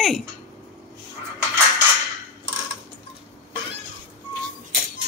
Hey.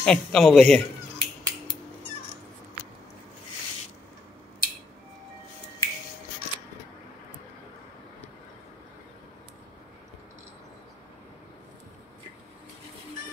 Hey, come over here.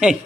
Hey.